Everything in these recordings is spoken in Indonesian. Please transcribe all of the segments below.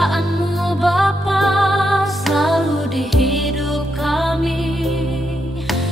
Kesetiaanmu Bapa selalu di hidup kami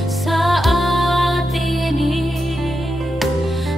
saat ini.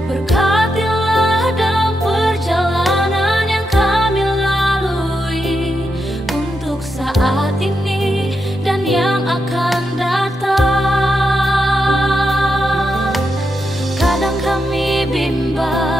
Berkatilah dalam perjalanan yang kami lalui Untuk saat ini dan yang akan datang. Kadang kami bimbang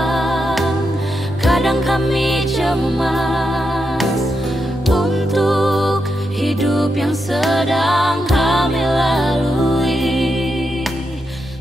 sedang kami lalui.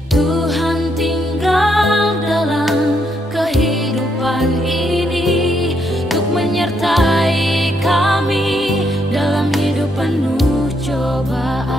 Tuhan tinggal dalam kehidupan ini Untuk menyertai kami dalam hidup penuh cobaan.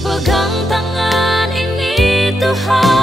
Pegang tangan ini Tuhan.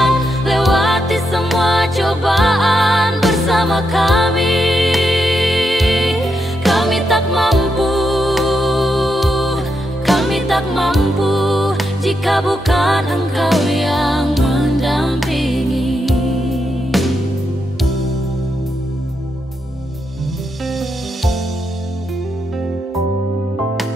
jika bukan engkau yang